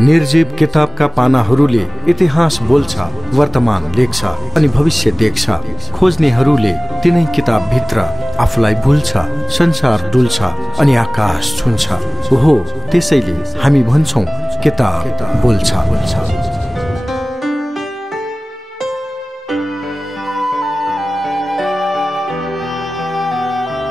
निर्जीव किताबका पानाहरूले इतिहास बोल्छ वर्तमान लेख्छ अनि भविष्य देख्छ। खोज्नेहरूले तिनै किताबभित्र आफूलाई भुल्छ संसार डुल्छ अनि आकाश छुन्छ। हो त्यसैले हामी भन्छौ किताब बोल्छ बोल्छ।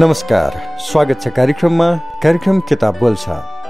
नमस्कार स्वागत छ कार्यक्रममा। कार्यक्रम किताब बोल्छ।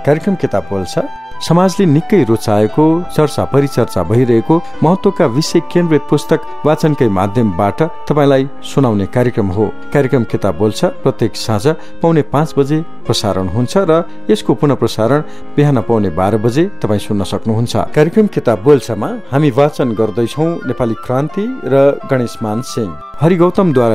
कार्यक्रम किताब बोल्छ। समाजले निकै रुचाएको चर्चा परिचर्चा भइरहेको महत्वका विषय केन्द्रित पुस्तक वाचनकै माध्यमबाट तपाईँलाई सुनाउने कार्यक्रम हो। कार्यक्रम किताब बोल्छ प्रत्येक साँझ पाउने पाँच बजे प्रसारण हुन्छ र यसको पुनः प्रसारण बिहान पाउने बाह्र बजे तपाईँ सुन्न सक्नुहुन्छ। कार्यक्रम किताब बोल्छमा हामी वाचन गर्दैछौ नेपाली क्रान्ति र गणेश मान सिंह। हरि गौतमद्वारा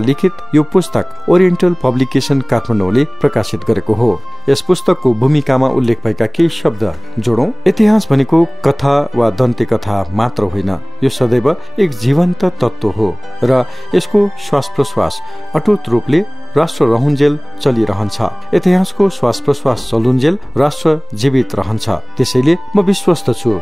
लिखित यो पुस्तक ओरिएन्टल पब्लिकेसन काठमाडौँले प्रकाशित गरेको हो। यस पुस्तकको भूमिकामा उल्लेख भएका केही शब्द जोडौं। इतिहास भनेको कथा वा दन्ते कथा मात्र होइन। यो सदैव एक जीवन्त तत्व हो र यसको श्वास प्रश्वास अटुट रूपले राष्ट्र रहन्जेल चलिरहन्छ। इतिहासको श्वास प्रश्वास चलुन्जेल राष्ट्र जीवित रहन्छ। त्यसैले म विश्वस्त छु।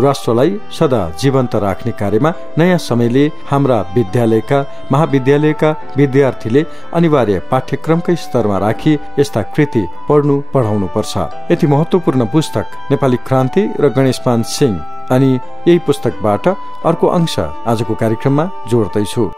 राष्ट्रलाई सदा जीवन्त राख्ने कार्यमा नयाँ समयले हाम्रा विद्यालयका महाविद्यालयका विद्यार्थीले अनिवार्य पाठ्यक्रमकै स्तरमा राखी यस्ता कृति पढ्नु पढाउनु पर्छ यति महत्वपूर्ण पुस्तक नेपाली क्रान्ति र गणेशमान सिंह अनि यही पुस्तकबाट अर्को अंश आजको कार्यक्रममा जोड्दैछु।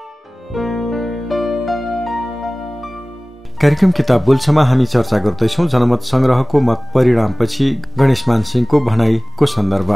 कार्यक्रम किताब बोल्छमा हामी चर्चा गर्दैछौ जनमत संग्रहको मत परिणामपछि गणेशमान सिंहको भनाईको सन्दर्भ।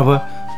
अब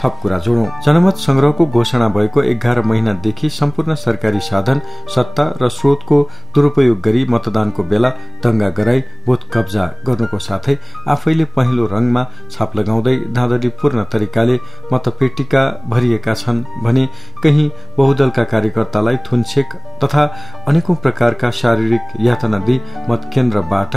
थप कुरा जोडौं। जनमत संग्रहको घोषणा भएको एघार महिनादेखि सम्पूर्ण सरकारी साधन सत्ता र स्रोतको दुरूपयोग गरी मतदानको बेला दंगा गराई बोध कब्जा गर्नुको साथै आफैले पहिलो रंगमा छाप लगाउँदै धाँधलीपूर्ण तरिकाले मतपेटिका भरिएका छन् भने कही बहुदलका कार्यकर्तालाई थुनछेक तथा अनेकौं प्रकारका शारीरिक यातना दिई मत केन्द्रबाट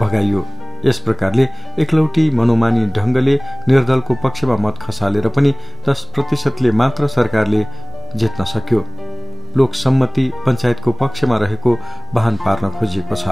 भगाइयो। यस प्रकारले एकलौटी मनोमानी ढंगले निर्दलको पक्षमा मत खसालेर पनि दस प्रतिशतले मात्र सरकारले जित्न सक्यो। लोकसम्मति पञ्चायतको पक्षमा रहेको वाहन पार्न खोजिएको छ।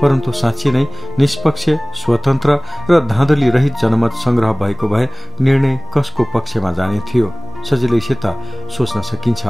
परन्तु साँच्ची नै निष्पक्ष स्वतन्त्र र धाँधली रहित जनमत संग्रह भएको भए निर्णय कसको पक्षमा जाने थियो? सजिलैसित सोच्न सकिन्छ।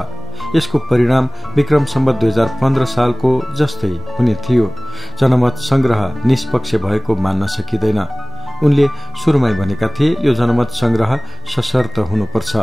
यसको परिणाम विक्रम सम्बत दुई हजार पन्ध्र सालको जस्तै हुने थियो। जनमत संग्रह निष्पक्ष भएको मान्न सकिँदैन। उनले सुरुमै भनेका थिए यो जनमत संग्रह सशर्त हुनुपर्छ।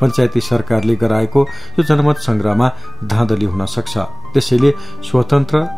पञ्चायती सरकारले गराएको यो जनमत संग्रहमा धाँधली हुन सक्छ। त्यसैले स्वतन्त्र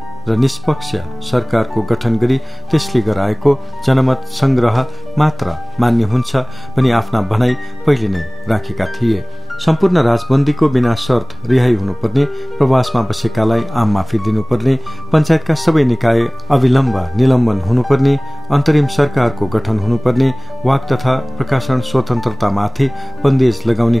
र निष्पक्ष सरकारको गठन गरी त्यसले गराएको जनमत संग्रह मात्र मान्य हुन्छ पनि आफ्ना भनाई पहिले नै राखेका थिए। सम्पूर्ण राजबन्दीको बिना शर्त रिहाई हुनुपर्ने प्रवासमा बसेकालाई आम माफी दिनुपर्ने पञ्चायतका सबै निकाय अविलम्ब निलम्बन हुनुपर्ने अन्तरिम सरकारको गठन हुनुपर्ने वाक तथा प्रकाशन स्वतन्त्रतामाथि बन्देज लगाउने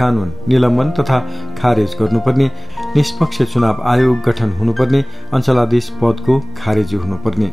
कानून निलम्बन तथा खारेज गर्नुपर्ने निष्पक्ष चुनाव आयोग गठन हुनुपर्ने अञ्चलाधीश पदको खारेजी हुनुपर्ने।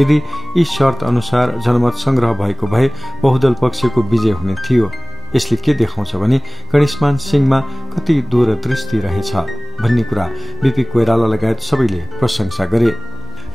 यदि यी शर्त अनुसार जनमत संग्रह भएको भए बहुदल पक्षको विजय हुने थियो। यसले के देखाउँछ भने गणेशमान सिंहमा कति दूरदृष्टि रहेछ भन्ने कुरा बिपी कोइराला लगायत सबैले प्रशंसा गरे।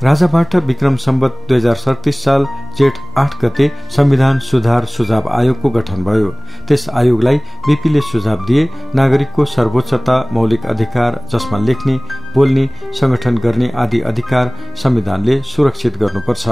राजाबाट विक्रम सम्बत दुई हजार सडतिस साल जेठ आठ गते संविधान सुधार सुझाव आयोगको गठन भयो। त्यस आयोगलाई बीपीले सुझाव दिए नागरिकको सर्वोच्चता मौलिक अधिकार जसमा लेख्ने बोल्ने संगठन गर्ने आदि अधिकार संविधानले सुरक्षित गर्नुपर्छ।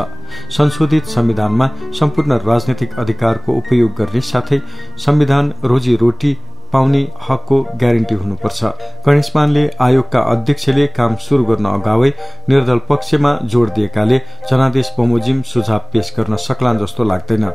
संशोधित संविधानमा सम्पूर्ण राजनैतिक अधिकारको उपयोग गर्ने साथै संविधान रोजी रोटी पाउने हकको ग्यारेन्टी हुनुपर्छ। गणेशमानले आयोगका अध्यक्षले काम शुरू गर्न अगावै निर्दल पक्षमा जोड़ दिएकाले जनादेश बमोजिम सुझाव पेश गर्न सक्लान् जस्तो लाग्दैन।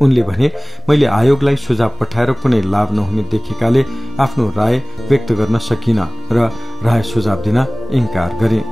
उनले भने मैले आयोगलाई सुझाव पठाएर कुनै लाभ नहुने देखेकाले आफ्नो राय व्यक्त गर्न सकिन र राय सुझाव दिन इन्कार गरे।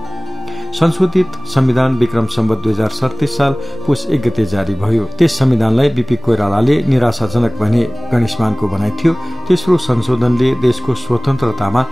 संशोधित संविधान विक्रम सम्बत दुई हजार सडतिस साल पुष एक गते जारी भयो। त्यस संविधानलाई बीपी कोइरालाले निराशाजनक भने गणेशमानको भनाइ थियो। तेस्रो संशोधनले देशको स्वतन्त्रतामा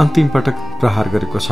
अन्तिम पटक प्रहार गरेको छ।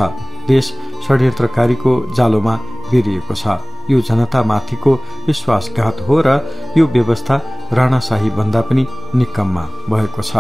देश षड्यन्त्रकारीको जालोमा बेरिएको छ। यो जनतामाथिको विश्वासघात हो र यो व्यवस्था राणाशाही भन्दा पनि निकममा भएको छ।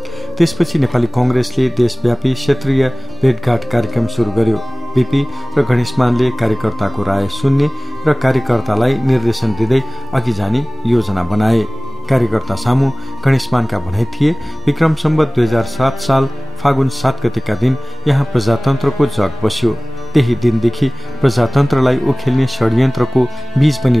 त्यसपछि नेपाली कंग्रेसले देशव्यापी क्षेत्रीय भेटघाट कार्यक्रम शुरू गर्यो। बिपी र गणेशमानले कार्यकर्ताको राय सुन्ने र कार्यकर्तालाई निर्देशन दिँदै अघि जाने योजना बनाए। कार्यकर्ता सामु गणेशमानका भनाइ थिए विक्रम सम्बत दुई हजार सात साल फागुन सात गतेका दिन यहाँ प्रजातन्त्रको जग बस्यो। त्यही दिनदेखि प्रजातन्त्रलाई उखेल्ने षड्यन्त्रको बीज पनि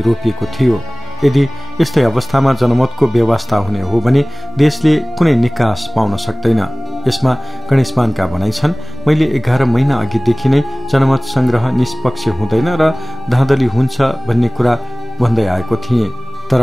रोपिएको थियो। यदि यस्तै अवस्थामा जनमतको व्यवस्था हुने हो भने देशले कुनै निकास पाउन सक्दैन। यसमा गणेशमानका भनाइ छन् मैले एघार महिना अघिदेखि नै जनमत संग्रह निष्पक्ष हुँदैन र धाँधली हुन्छ भन्ने कुरा भन्दै आएको थिएँ। तर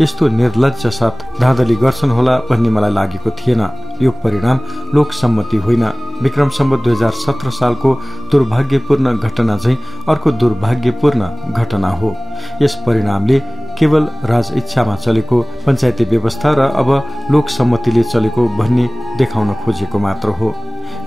यस्तो निर्लज साथ धाँधली गर्छन् होला भन्ने मलाई लागेको थिएन। यो परिणाम लोकसम्मति होइन। विक्रम सम्बत दुई हजार सत्र सालको दुर्भाग्यपूर्ण घटना झै अर्को दुर्भाग्यपूर्ण घटना हो। यस परिणामले केवल राज इच्छामा चलेको पञ्चायती व्यवस्था र अब लोकसम्मतिले चलेको भन्ने देखाउन खोजेको मात्र हो।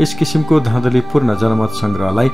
यस किसिमको धाँधलीपूर्ण जनमत संग्रहलाई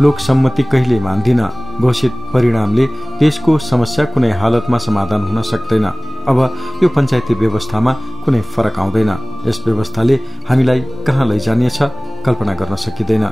लोकसम्मति कहिले मान्दिन घोषित परिणामले देशको समस्या कुनै हालतमा समाधान हुन सक्दैन। अब यो पञ्चायती व्यवस्थामा कुनै फरक आउँदैन। यस व्यवस्थाले हामीलाई कहाँ लैजानेछ कल्पना गर्न सकिँदैन।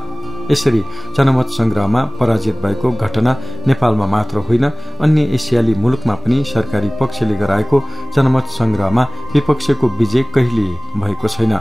यसरी जनमत संग्रहमा पराजित भएको घटना नेपालमा मात्र होइन अन्य एसियाली मुलुकमा पनि सरकारी पक्षले गराएको जनमत संग्रहमा विपक्षको विजय कहिले भएको छैन।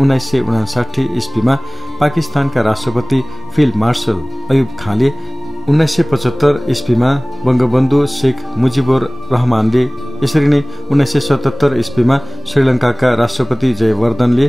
उन्नाइस सय उनासाठी इस्वीमा पाकिस्तानका राष्ट्रपति फिल्ड मार्शल अयुब खाँले उन्नाइस सय पचहत्तर इस्वीमा बंगबन्धु शेख मुजिबुर रहमानले यसरी नै उन्नाइस सय सतहत्तर इस्वीमा श्रीलंकाका राष्ट्रपति जयवर्धनले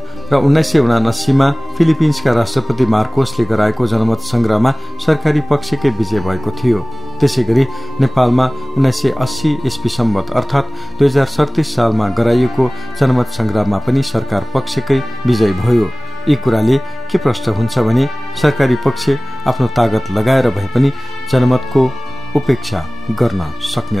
र उन्नाइस सय उनासीमा फिलिपिन्सका राष्ट्रपति मार्कोसले गराएको जनमत संग्रहमा सरकारी पक्षकै विजय भएको थियो। त्यसै गरी नेपालमा उन्नाइस सय अस्सी इस्वी सम्बत अर्थात् दुई हजार सडतिस सालमा गराइएको जनमत संग्रहमा पनि सरकार पक्षकै विजय भयो। यी कुराले के प्रश्न हुन्छ भने सरकारी पक्ष आफ्नो तागत लगाएर भए पनि जनमतको उपेक्षा गर्न सक्ने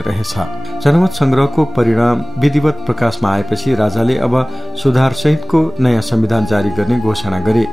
रहेछ। जनमत संग्रहको परिणाम विधिवत प्रकाशमा आएपछि राजाले अब सुधार सहितको नयाँ संविधान जारी गर्ने घोषणा गरे।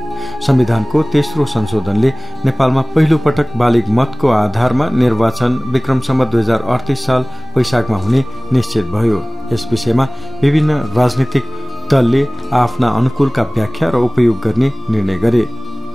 संविधानको तेस्रो संशोधनले नेपालमा पहिलो पटक बालिग मतको आधारमा निर्वाचन विक्रमसम्म दुई हजार अडतिस साल वैशाखमा हुने निश्चित भयो। यस विषयमा विभिन्न राजनीतिक दलले आफ्ना अनुकूलका व्याख्या र उपयोग गर्ने निर्णय गरे।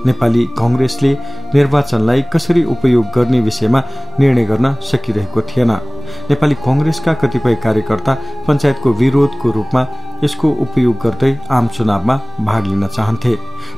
नेपाली कंग्रेसले निर्वाचनलाई कसरी उपयोग गर्ने विषयमा निर्णय गर्न सकिरहेको थिएन। नेपाली कंग्रेसका कतिपय कार्यकर्ता पञ्चायतको विरोधको रूपमा यसको उपयोग गर्दै आम चुनावमा भाग लिन चाहन्थे।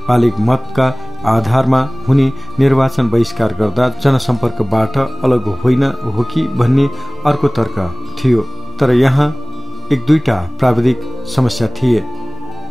बालिग मतका आधारमा हुने निर्वाचन बहिष्कार गर्दा जनसम्पर्कबाट अलग होइन हो कि भन्ने अर्को तर्क थियो। तर यहाँ एक दुईटा प्राविधिक समस्या थिए।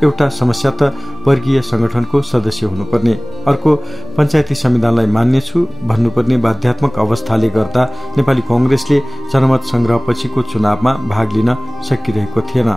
एउटा समस्या त वर्गीय संगठनको सदस्य हुनुपर्ने। अर्को पञ्चायती संविधानलाई मान्नेछु भन्नुपर्ने बाध्यात्मक अवस्थाले गर्दा नेपाली कंग्रेसले जनमत संग्रह पछिको चुनावमा भाग लिन सकिरहेको थिएन।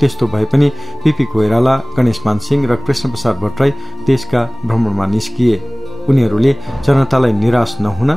त्यस्तो भए पनि पिपी कोइराला गणेशमान सिंह र कृष्ण प्रसाद भट्टराई देशका भ्रमणमा निस्किए। उनीहरूले जनतालाई निराश नहुन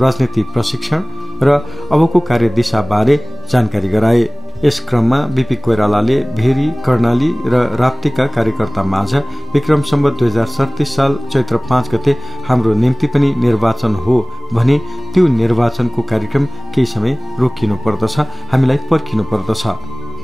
राजनीति प्रशिक्षण र अबको कार्यदिशाबारे जानकारी गराए। यस क्रममा बीपी कोइरालाले भेरी कर्णाली र राप्तीका कार्यकर्ता माझ विक्रम सम्बत दुई हजार सडतिस साल चैत्र पाँच गते हाम्रो निम्ति पनि निर्वाचन हो भने त्यो निर्वाचनको कार्यक्रम केही समय रोकिनु पर्दछ हामीलाई पर्खिनु पर्दछ।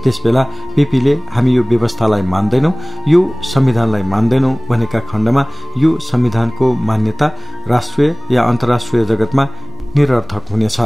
त्यसबेला बीपीले हामी यो व्यवस्थालाई मान्दैनौ यो संविधानलाई मान्दैनौ भनेका खण्डमा यो संविधानको मान्यता राष्ट्रिय या अन्तर्राष्ट्रिय जगतमा निरर्थक हुनेछ।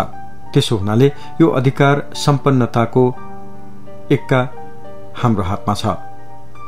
त्यसो हुनाले यो अधिकार सम्पन्नताको एक्का हाम्रो हातमा छ।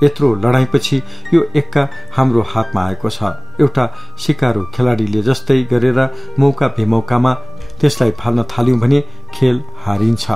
यत्रो लडाईँपछि यो एक्का हाम्रो हातमा आएको छ। एउटा सिकारु खेलाडीले जस्तै गरेर मौका बेमौकामा त्यसलाई फाल्न थाल्यौं भने खेल हारिन्छ।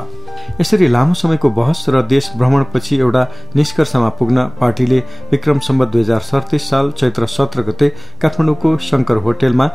यसरी लामो समयको बहस र देश भ्रमणपछि एउटा निष्कर्षमा पुग्न पार्टीले विक्रम सम्बत दुई हजार सडतिस साल चैत्र सत्र गते काठमाडौँको शंकर होटेलमा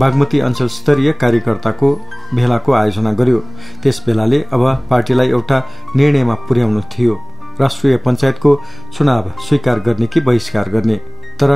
बागमती अञ्चल स्तरीय कार्यकर्ताको भेलाको आयोजना गर्यो। त्यस बेलाले अब पार्टीलाई एउटा निर्णयमा पुर्याउनु थियो। राष्ट्रिय पञ्चायतको चुनाव स्वीकार गर्ने कि बहिष्कार गर्ने? तर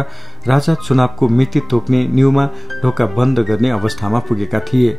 राजा चुनावको मिति तोक्ने न्यूमा ढोका बन्द गर्ने अवस्थामा पुगेका थिए।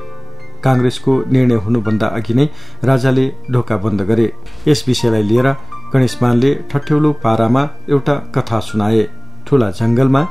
कांग्रेसको निर्णय हुनुभन्दा अघि नै राजाले ढोका बन्द गरे। यस विषयलाई लिएर गणेशमानले ठट्यौलो पारामा एउटा कथा सुनाए। ठूला जंगलमा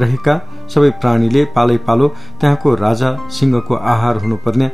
रहेका सबै प्राणीले पालै पालो त्यहाँको राजा सिंहको आहार हुनुपर्ने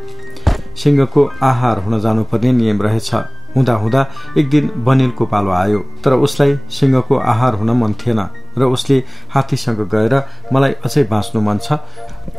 सिंहको आहार हुन जानुपर्ने नियम रहेछ। हुँदा हुँदा एक दिन बनिलको पालो आयो तर उसलाई सिंहको आहार हुन मन थिएन र उसले हात्तीसँग गएर मलाई अझै बाँच्नु मन छ।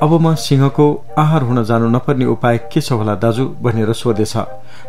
अब म सिंहको आहार हुन जानु नपर्ने उपाय के छ होला दाजु भनेर सोधेछ।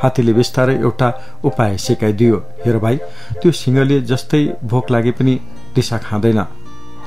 हात्तीले बिस्तारै एउटा उपाय सिकाइदियो। हेर भाइ त्यो सिंहले जस्तै भोक लागे पनि दिशा खाँदैन।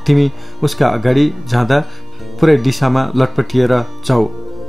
तिमी उसका अगाडि जाँदा पुरै दिशामा लटपटिएर जाऊ।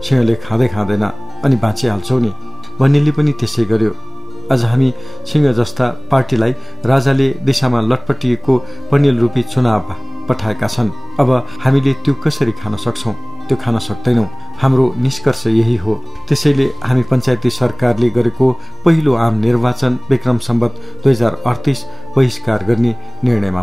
सिंहले खाँदै खाँदैन अनि बाँचिहाल्छौ नि। बनिलले पनि त्यसै गर्यो। आज हामी सिंह जस्ता पार्टीलाई राजाले दिशामा लटपटिएको पनिल रूपी चुनाव पठाएका छन्। अब हामीले त्यो कसरी खान सक्छौ? त्यो खान सक्दैनौ। हाम्रो निष्कर्ष यही हो। त्यसैले हामी पञ्चायती सरकारले गरेको पहिलो आम निर्वाचन विक्रम सम्बत दुई हजार अडतिस बहिष्कार गर्ने निर्णयमा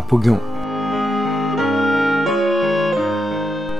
पुग्यौं।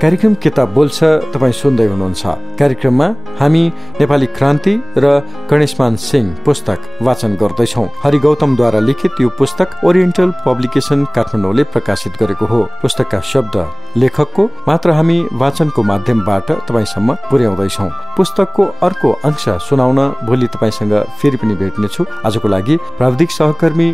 कार्यक्रम किताब बोल्छ तपाईँ सुन्दै हुनुहुन्छ। कार्यक्रममा हामी नेपाली क्रान्ति र गणेशमान सिंह पुस्तक वाचन गर्दैछौ। हरि गौतमद्वारा लिखित यो पुस्तक ओरिएन्टल पब्लिकेसन काठमाडौँले प्रकाशित गरेको हो। पुस्तकका शब्द लेखकको मात्र हामी वाचनको माध्यमबाट तपाईँसम्म पुर्याउँदैछौ। पुस्तकको अर्को अंश सुनाउन भोलि तपाईँसँग फेरि पनि भेट्नेछु। आजको लागि प्राविधिक सहकर्मी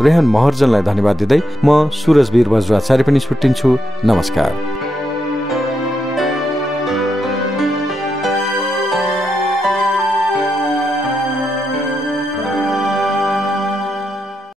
रेहन महर्जनलाई धन्यवाद दिँदै म सुरज वीर पनि छुट्टिन्छु। नमस्कार।